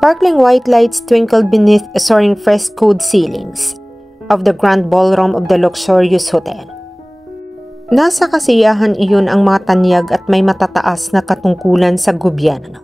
Sparkling white lights twinkled beneath soaring frescoed ceilings of the grand ballroom of the luxurious hotel. Nasa kasiyahan iyon ang mga tanyag at may matataas na katungkulan sa gobyerno.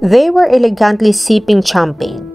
They were elegantly sipping champagne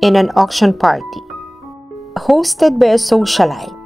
in an auction party hosted by a socialite,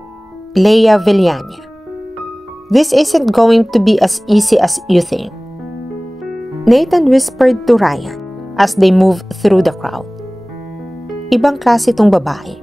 Leia Villania. This isn't going to be as easy as you think. Nathan whispered to Ryan as they move through the crowd. Ibang klase tong babae.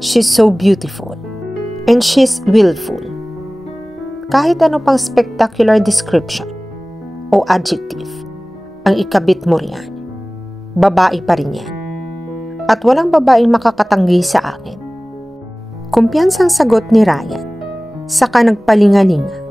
She's so beautiful. And she's willful. Kahit ano pang spectacular description o adjective ang ikabit mo riyan, babae pa rin yan. At walang babaeng makakatanggi sa akin. Kumpiyansang sagot ni Ryan, saka nagpalingalinga.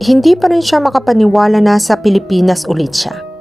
Hindi pa rin siya makapaniwala na sa Pilipinas ulit siya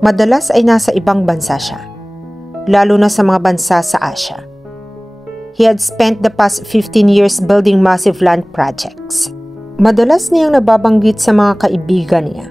Madalas ay nasa ibang bansa siya, lalo na sa mga bansa sa Asia. He had spent the past 15 years building massive land projects. Madalas niyang nababanggit sa mga kaibigan niya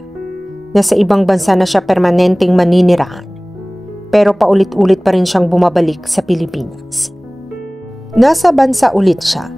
na sa ibang bansa na siya permanenteng maninirahan pero paulit-ulit pa rin siyang bumabalik sa Pilipinas. Nasa bansa ulit siya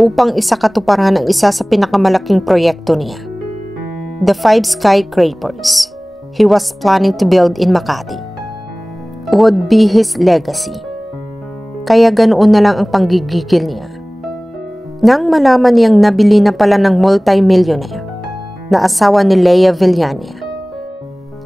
upang isakatuparan ang isa sa pinakamalaking proyekto niya, the Five Skyscrapers he was planning to build in Makati would be his legacy. Kaya ganoon na lang ang panggigigil niya. Nang malaman niyang nabili na pala ng multi-millionaire na asawa ni Leia Villania,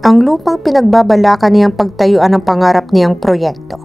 ang lupang pinagbabalakan niyang pagtayuan ng pangarap niyang proyekto.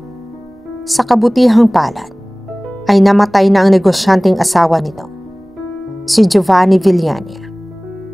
Sa kabutihang palad, ay namatay na ang negosyanteng asawa nito, si Giovanni Villania.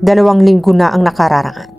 Dalawang linggo na ang nakararaan.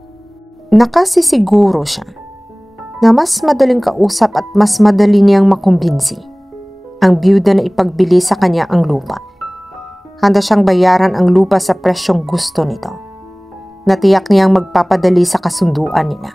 Nakasisiguro siya na mas madaling kausap at mas madali niyang makumbinsi ang byuda na ipagbili sa kanya ang lupa. Handa siyang bayaran ang lupa sa presyong gusto nito. Natiyak niyang magpapadali sa kasunduan nila.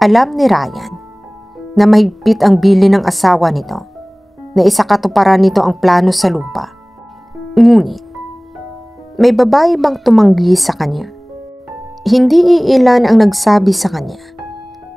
Alam ni Ryan na mahigpit ang bili ng asawa nito na isa katuparan nito ang plano sa lupa. Ngunit, may babae bang tumanggi sa kanya? Hindi iilan ang nagsabi sa kanya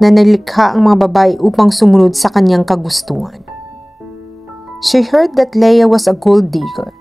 na nalikha ang mga babae upang sumunod sa kanyang kagustuhan. She heard that Leia was a gold digger.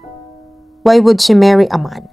Why would she marry a man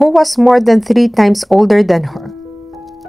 who was more than three times older than her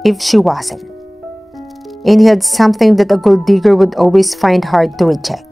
if she wasn't? And he had something that a gold digger would always find hard to reject.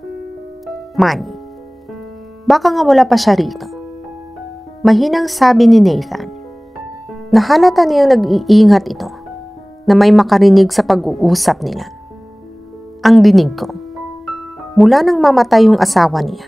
Money. Baka nga wala pa siya rito. Mahinang sabi ni Nathan Nahalata niyang nag-iingat ito na may makarinig sa pag-uusap nila. Ang dinig ko, mula nang mamatay yung asawa niya,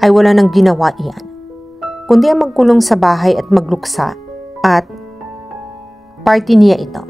ay wala nang ginawa iyan, kundi ang magkulong sa bahay at magluksa at party niya ito.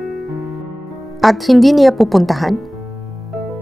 At hindi niya pupuntahan?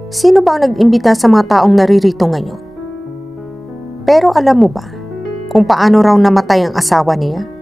Sino ba ang nag-imbita sa mga taong naririto ngayon? Pero alam mo ba kung paano raw namatay ang asawa niya?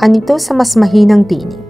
Anito sa mas mahinang tinig.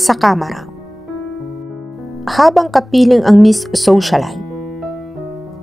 Sa kamera. Habang kapiling ang Miss Socialite,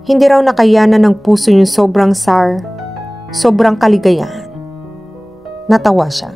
hindi raw nakayanan ng puso yung sobrang sar, sobrang kaligayahan. Natawa siya.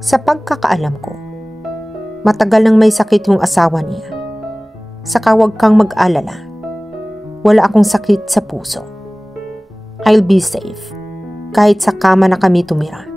Sa pagkakaalam ko, matagal nang may sakit yung asawa niya. Saka huwag kang mag-alala. Wala akong sakit sa puso. I'll be safe kahit sa kama na kami tumira.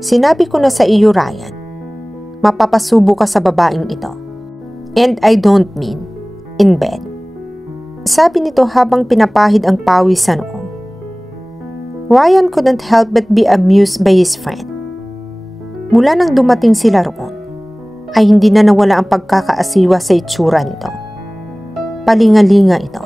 Sinabi ko na sa iyo, Ryan, mapapasubo ka sa babaeng ito. And I don't mean in bed. Sabi nito habang pinapahid ang pawis sa noong. Ryan couldn't help but be amused by his friend. Mula nang dumating sila roon, ay hindi na nawala ang pagkakaasiwa sa itsura nito. Palingalinga ito,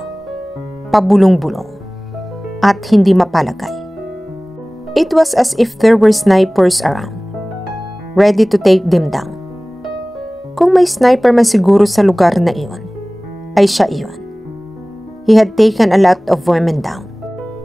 pabulong-bulong, at hindi mapalagay. It was as if there were snipers around, ready to take them down. Kung may sniper man siguro sa lugar na iyon, ay siya iyon. He had taken a lot of women down.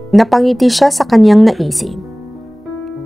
Napangiti siya sa kanyang naisip.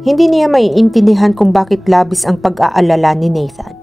Hindi niya maiintindihan kung bakit labis ang pag-aalala ni Nathan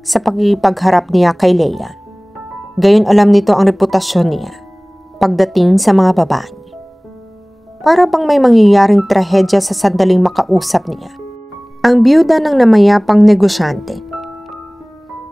sa pagkipagharap niya kay Leia. Gayon alam nito ang reputasyon niya pagdating sa mga babae. Para bang may mangyayaring trahedya sa sandaling makausap niya. Ang biyuda ng namayapang negosyante.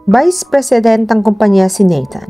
Vice President ang kumpanya si Nathan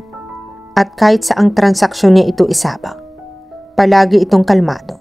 at kahit sa ang transaksyon niya ito isabak, palagi itong kalmado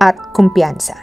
at kumpiyansa.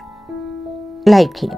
Like him,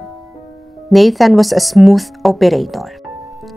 Nathan was a smooth operator.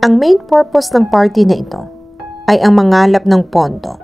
Ang main purpose ng party na ito ay ang mangalap ng pondo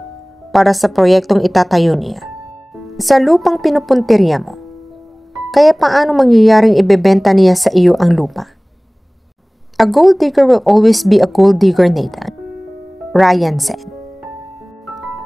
para sa proyektong itatayo niya. Sa lupang pinupuntirya mo, kaya paano mangyayaring ibebenta niya sa iyo ang lupa? A gold digger will always be a gold digger, Nathan. Ryan said.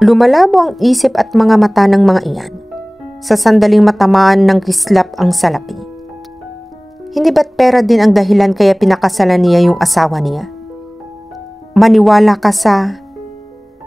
Lumalabo ang isip at mga mata ng mga iyan. Sa sandaling matamaan ng kislap ang salapi. Hindi ba't pera din ang dahilan kaya pinakasalan niya yung asawa niya? Maniwala ka sa...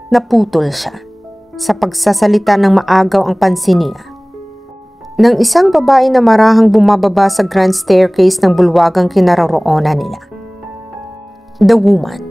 Naputol siya sa pagsasalita ng maagaw ang pansin niya. Nang isang babae na marahang bumababa sa grand staircase ng bulwagang kinaroroonan nila. The woman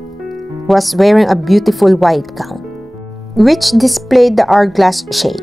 was wearing a beautiful white gown, which displayed the hourglass shape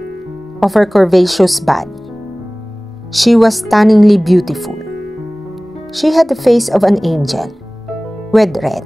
of her curvaceous body. She was stunningly beautiful. She had the face of an angel, with red,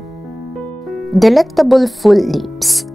delectable full lips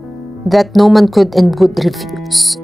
that no man could and would refuse.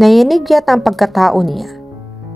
Nayanig yata ang pagkatao niya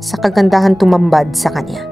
sa kagandahan tumambad sa kanya.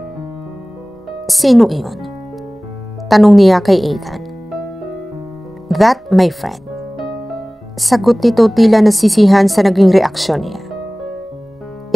Sino iyon? Tanong niya kay Ethan. That, my friend. Sagot nito tila nasisihan sa naging reaksyon niya.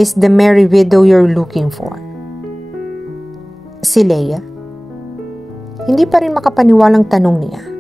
Is the merry widow you're looking for? Si Leia. Hindi pa rin makapaniwalang tanong niya.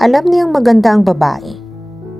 Alam niyang maganda ang babae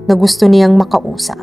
na gusto niyang makausap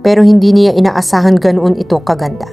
pero hindi niya inaasahan ganoon ito kaganda.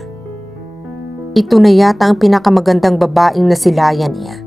Ito na yata ang pinakamagandang babaeng nasilayan niya.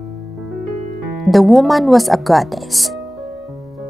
The woman was a goddess.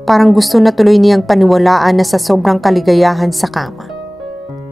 Parang gusto na tuloy niyang paniwalaan na sa sobrang kaligayahan sa kama,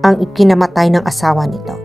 ang ikinamatay ng asawa nito.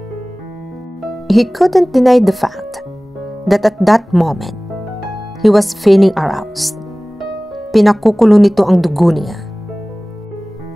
He couldn't deny the fact that at that moment, he was feeling aroused. Pinakukulo nito ang dugo niya.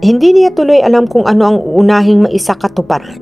Hindi niya tuloy alam kung ano ang unahing maisa katuparan.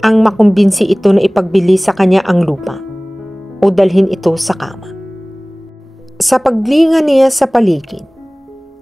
Ang makumbinsi ito na ipagbili sa kanya ang lupa o dalhin ito sa kama. Sa paglinga niya sa paligid,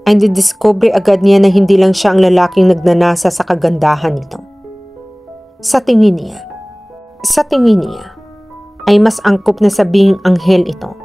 ay didiscover agad niya na hindi lang siya ang lalaking nagnanasa sa kagandahan nito. Sa tingin niya, sa tingin niya, ay mas angkop na sabing anghel ito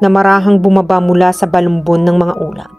na marahang bumaba mula sa balumbon ng mga ulap.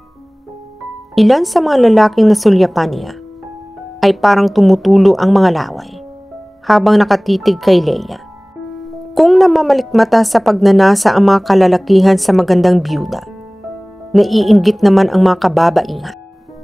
Ilan sa mga lalaking nasulyapan niya ay parang tumutulo ang mga laway habang nakatitig kay Leia kung namamalikmata sa pagnanasa ang mga kalalakihan sa magandang byuda, naiinggit naman ang mga kababaihan.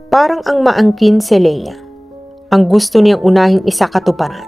Parang ang maangkin si Leia, ang gusto niyang unahing isa katuparan.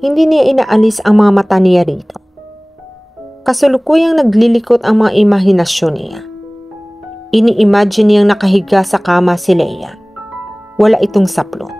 Hindi niya inaalis ang mga mata niya rito. Kasulukuyang naglilikot ang mga imahinasyon niya. Ini-imagine niyang nakahiga sa kama si Leia. Wala itong saplo.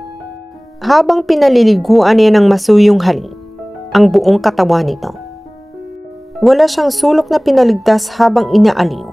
Habang pinaliliguan niya ng masuyong halik, ang buong katawan nito. Wala siyang sulok na pinaligtas habang inaaliw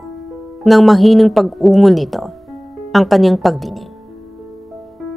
ng mahinang pag-ungol nito ang kanyang pagdinig.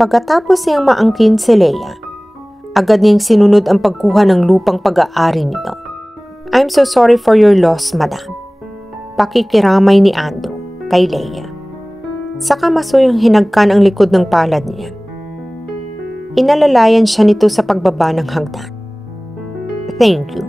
Pagkatapos niyang maangkin si Leia, agad niyang sinunod ang pagkuha ng lupang pag-aari nito. I'm so sorry for your loss, madam. Pakikiramay ni Ando kay Leia. Saka masuyong hinagkan ang likod ng palad niya. Inalalayan siya nito sa pagbaba ng hagdan. Thank you.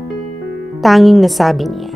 Tanging nasabi niya.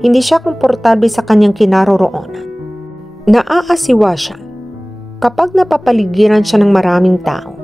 Hindi siya komportable sa kanyang kinaroroonan. Naaasiwa siya kapag napapaligiran siya ng maraming tao,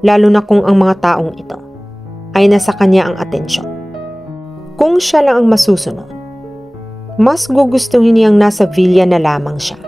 lalo na kung ang mga taong ito ay nasa kanya ang atensyon. Kung siya lang ang masusunod, mas gugustuhin niyang nasa villa na lamang siya.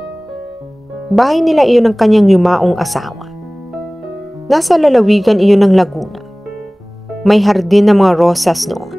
Bahay nila iyon ng kanyang yumaong asawa. Nasa lalawigan iyon ng Laguna may hardin ng mga rosas noon,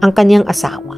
ang kanyang asawa.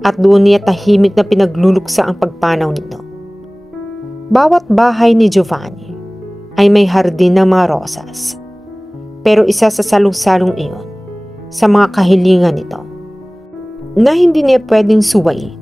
At doon niya tahimik na pinagluluksa ang pagpanaw nito. Bawat bahay ni Giovanni ay may hardin ng mga rosas. Pero isa sa salong-salong iyon sa mga kahilingan nito na hindi niya pwedeng suwayin.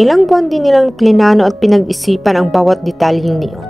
Ilang buwan din nilang plinano at pinag-isipan ang bawat detalyeng niyon.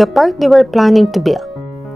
The park they were planning to build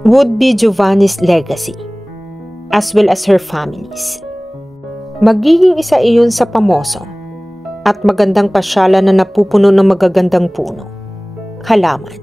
would be Giovanni's legacy, as well as her family's. Magiging isa iyon sa pamoso at magandang pasyala na napupuno ng magagandang puno, halaman,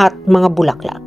at mga bulaklak.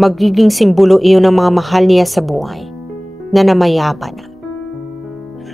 Magiging simbolo iyon ng mga mahal niya sa buhay na namayapa na.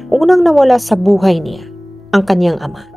Unang nawala sa buhay niya ang kanyang ama.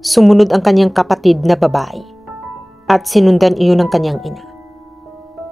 Sumunod ang kanyang kapatid na babae at sinundan iyon ng kanyang ina.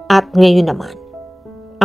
At ngayon naman,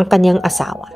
ang kanyang asawa.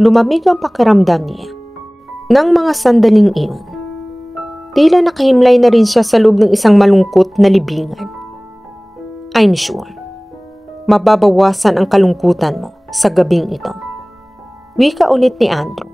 Lumamig ang pakiramdam niya. Nang mga sandaling iyon, tila nakahimlay na rin siya sa loob ng isang malungkot na libingan. I'm sure, mababawasan ang kalungkutan mo sa gabing ito. Wika ulit ni Andrew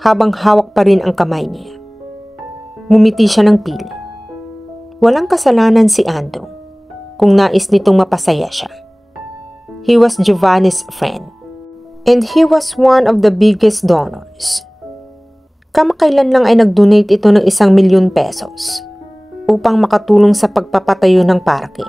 habang hawak pa rin ang kamay niya. Mumiti siya ng pili. Walang kasalanan si Andrew kung nais nitong mapasaya siya. He was Giovanni's friend and he was one of the biggest donors. Kamakailan lang ay nag-donate ito ng isang milyon pesos upang makatulong sa pagpapatayo ng parke.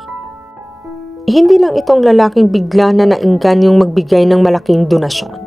Hindi lang itong lalaking bigla na nainggan yung magbigay ng malaking donasyon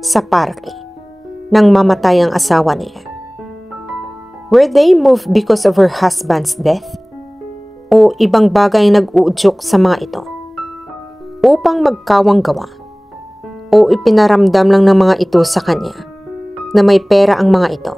sa parke nang mamatay ang asawa niya. Were they moved because of her husband's death? O ibang bagay nag-uudyok sa mga ito? Upang magkawang gawa? O ipinaramdam lang ng mga ito sa kanya na may pera ang mga ito,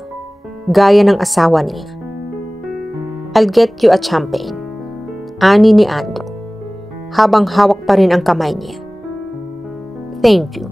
gaya ng asawa niya? I'll get you a champagne. Ani ni Ando, habang hawak pa rin ang kamay niya. Thank you,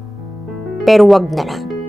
pero wag na lang.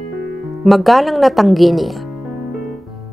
Magalang natanggi niya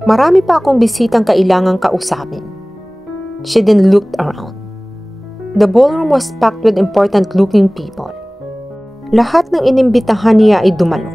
Marami pa akong bisitang kailangang kausapin. She then looked around. The ballroom was packed with important-looking people. Lahat ng inimbitahan niya ay dumalo.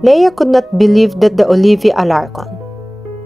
Leia could not believe that the Olivia Alarcon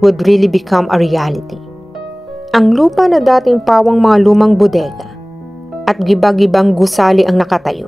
would really become a reality. Ang lupa na dating pawang mga lumang bodega at gibagibang gusali ang nakatayo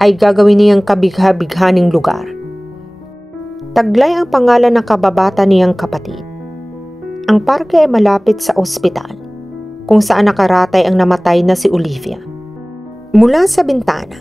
ay gagawin niyang kabigha-bighaning lugar Taglay ang pangalan ng kababata niyang kapatid. Ang parke ay malapit sa ospital, kung saan nakaratay ang namatay na si Olivia. Mula sa bintana,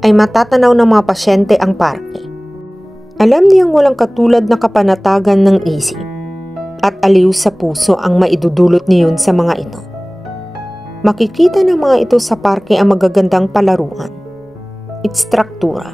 ay matatanaw ng mga pasyente ang parke. Alam niyang walang katulad na kapanatagan ng isip at aliw sa puso ang maidudulot niyon sa mga ito. Makikita ng mga ito sa parke ang magagandang palaruan, its struktura,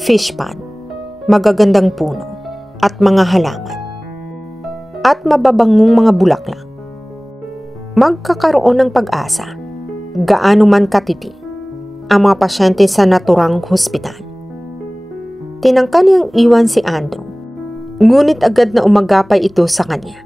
fish pond, magagandang puno at mga halaman at mababangong mga bulaklak. Magkakaroon ng pag-asa, gaano man katiti, ang mga pasyente sa naturang hospital. Tinangka niyang iwan si Andrew, ngunit agad na umagapay ito sa kanya.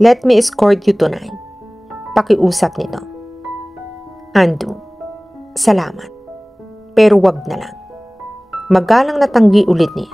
Let me escort you tonight. Pakiusap nito. Andrew, salamat. Pero wag na lang. Magalang natanggi ulit niya.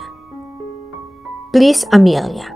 Please, Amelia,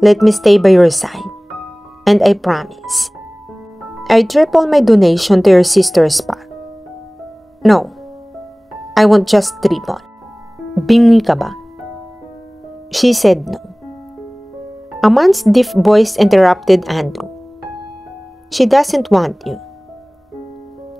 let me stay by your side. And I promise, I triple my donation to your sister's part. No, I want just triple. Bingi ka ba? She said no. A man's deep voice interrupted Andrew. She doesn't want you.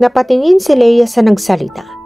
Napatingin si Leia sa nagsalita.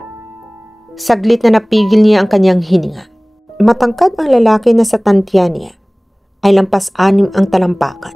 Saglit na napigil niya ang kanyang hininga. Matangkad ang lalaki na sa tantya niya ay lampas anim ang talampakan.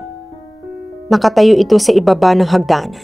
Nakatayo ito sa ibaba ng hagdanan,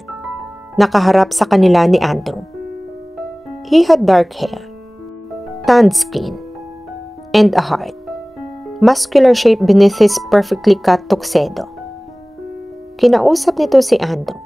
nakaharap sa kanila ni Andrew. He had dark hair, tanned skin, and a heart, muscular shape beneath his perfectly cut tuxedo. Kinausap nito si Andrew,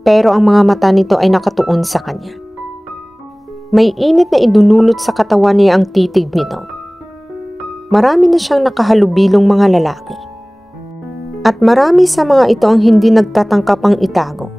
pero ang mga mata nito ay nakatuon sa kanya. May init na idunulot sa katawan niya ang titig nito. Marami na siyang nakahalubilong mga lalaki. At marami sa mga ito ang hindi nagtatangkap ang itago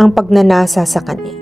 ang pagnanasa sa kanya.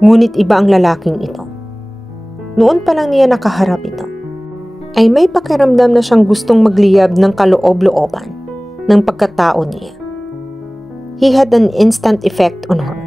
Ngunit iba ang lalaking ito. Noon pa lang niya nakaharap ito, ay may pakiramdam na siyang gustong magliyab ng kaloob-looban ng pagkatao niya. He had an instant effect on her.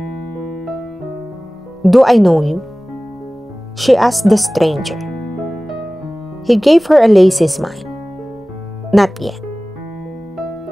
Do I know you? She asked the stranger. He gave her a lazy smile. Not yet.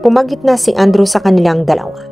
Pumagit na si Andrew sa kanilang dalawa.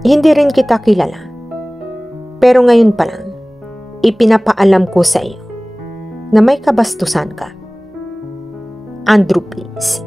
Hindi rin kita kilala. Pero ngayon pa lang, ipinapaalam ko sa iyo na may kabastusan ka. Andrew please.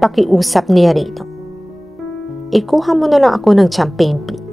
Pakiusap ni Rino. Ikuha mo na lang ako ng champagne please.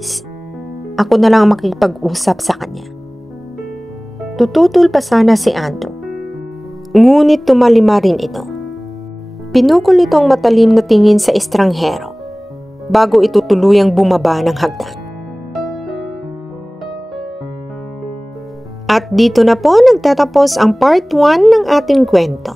Ako na lang makipag-usap sa kanya. Tututol pa sana si Andrew. Ngunit tumalima rin ito. Pinukol itong matalim na tingin sa estranghero bago ito tuluyang bumaba ng hagdan. At dito na po nagtatapos ang part 1 ng ating kwento.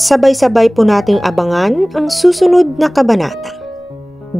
Sabay-sabay po nating abangan ang susunod na kabanata.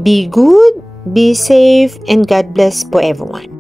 Be good, be safe, and God bless po everyone.